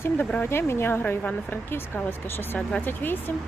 Всім доброго дня, мені Агро Івано-Франківська, Галузьке шосе 28.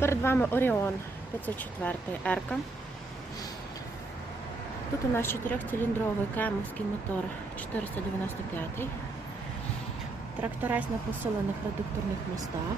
Перед вами Оріон 504 Ерка. Тут у нас 4-циліндровий кемовський мотор 495. Тракторець на посилених редукторних мостах.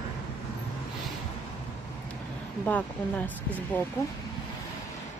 Бак у нас збоку.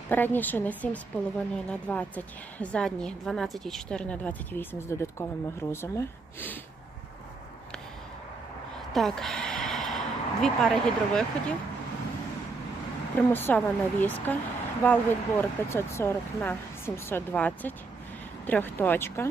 Передні шини 7,5 на 20, задні 12,4 на 28 з додатковими грузами. Так, дві пари гідровиходів, примусова навіска, вал відбору 540 на 720, трьохточка.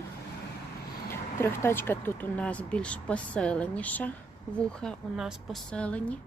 Трьохточка тут у нас більш посиленіша, вуха у нас посилені.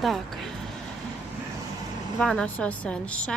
Так, два насоси НШ.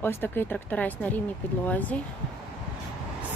Ось такий тракторець на рівній підлозі.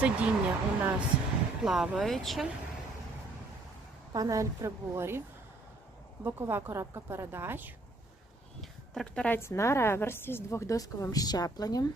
Сидіння у нас плаваюче, панель приборів, бокова коробка передач, тракторець на реверсі з двохдосковим щепленням.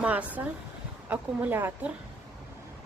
Маса, акумулятор,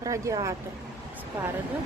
радіатор спереду.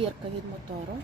Бірка від мотору.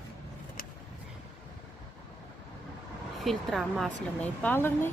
Фільтра масляний і паливний.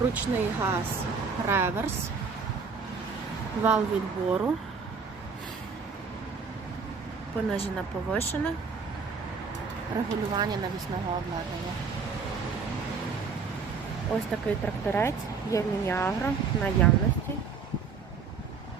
Ручний газ реверс. Вал відбору. Понижена повишена. Регулювання навісного обладнання. Ось такий тракторець є в Мініагро наявності.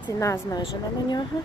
Ціна знижена на нього.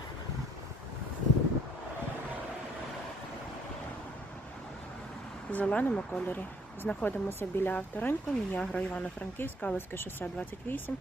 В зеленому кольорі. Знаходимося біля авторинку, Мінягро Івано-Франківська, Алиське шосе 28.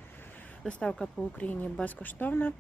Доставка по Україні безкоштовна.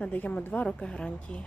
Надаємо 2 роки гарантії.